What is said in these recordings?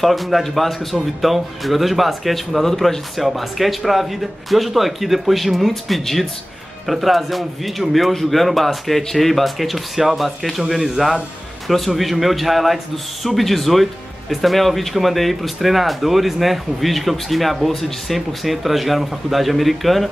Fala comunidade básica, eu sou o Vitão, jogador de basquete, fundador do projeto social Basquete pra Vida. E hoje eu tô aqui depois de muitos pedidos para trazer um vídeo meu jogando basquete aí, basquete oficial, basquete organizado. Trouxe um vídeo meu de highlights do Sub-18. Esse também é o vídeo que eu mandei aí pros treinadores, né? Um vídeo que eu consegui minha bolsa de 100% para jogar numa faculdade americana.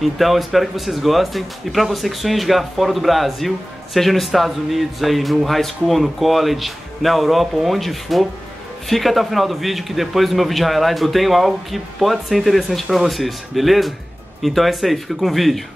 Então espero que vocês gostem. E para você que sonha em jogar fora do Brasil, seja nos Estados Unidos, aí no high school no college, na Europa, onde for, fica até o final do vídeo que depois do meu vídeo highlight eu tenho algo que pode ser interessante para vocês, beleza? Então é isso aí, fica com o vídeo.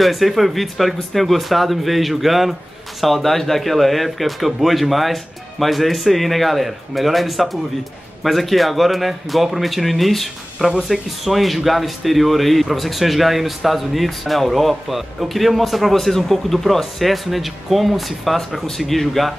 Então esse aí foi o vídeo, espero que você tenha gostado, me veio julgando. Saudade daquela época, época boa demais. Mas é isso aí, né, galera? O melhor ainda está por vir. Mas aqui, agora, né, igual eu prometi no início, pra você que sonha em jogar no exterior aí, pra você que sonha em jogar aí nos Estados Unidos, na Europa, eu queria mostrar pra vocês um pouco do processo, né, de como se faz pra conseguir jogar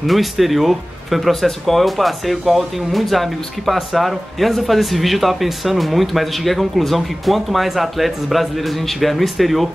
no exterior. Foi um processo qual eu passei, o qual eu tenho muitos amigos que passaram. E antes de eu fazer esse vídeo eu tava pensando muito, mas eu cheguei à conclusão que quanto mais atletas brasileiros a gente tiver no exterior,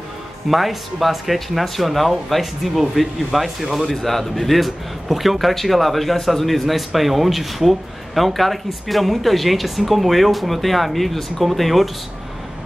mais o basquete nacional vai se desenvolver e vai ser valorizado, beleza? Porque o cara que chega lá, vai jogar nos Estados Unidos, na Espanha, onde for, é um cara que inspira muita gente, assim como eu, como eu tenho amigos, assim como tem outros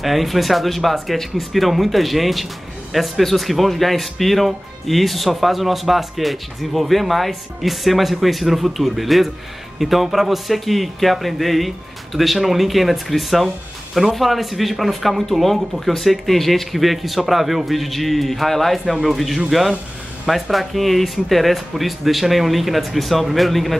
é, influenciadores de basquete que inspiram muita gente. Essas pessoas que vão jogar inspiram e isso só faz o nosso basquete desenvolver mais e ser mais reconhecido no futuro, beleza? Então, para você que quer aprender aí, tô deixando um link aí na descrição. Eu não vou falar nesse vídeo para não ficar muito longo, porque eu sei que tem gente que veio aqui só para ver o vídeo de highlights, né, o meu vídeo julgando. Mas para quem aí se interessa por isso, deixando aí um link na descrição, o primeiro link na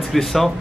descrição,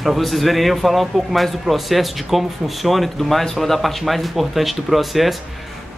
para vocês verem eu falar um pouco mais do processo, de como funciona e tudo mais, falar da parte mais importante do processo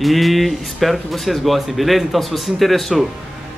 e espero que vocês gostem, beleza? Então se você se interessou,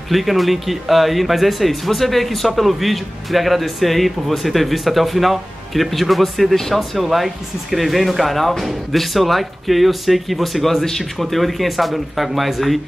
clica no link aí, mas é isso aí. Se você veio aqui só pelo vídeo, queria agradecer aí por você ter visto até o final. Queria pedir pra você deixar o seu like, se inscrever aí no canal. Deixa seu like porque eu sei que você gosta desse tipo de conteúdo e quem sabe eu não trago mais aí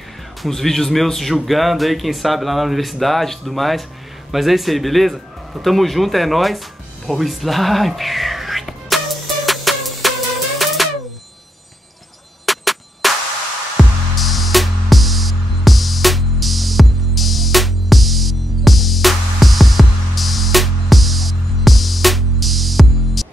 uns vídeos meus julgando aí, quem sabe lá na universidade e tudo mais. Mas é isso aí, beleza? Então tamo junto, é nóis. Paul Slime.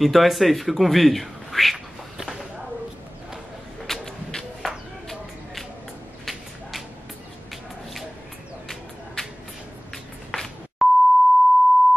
Então é isso aí, fica com o vídeo.